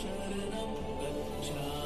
shut it up,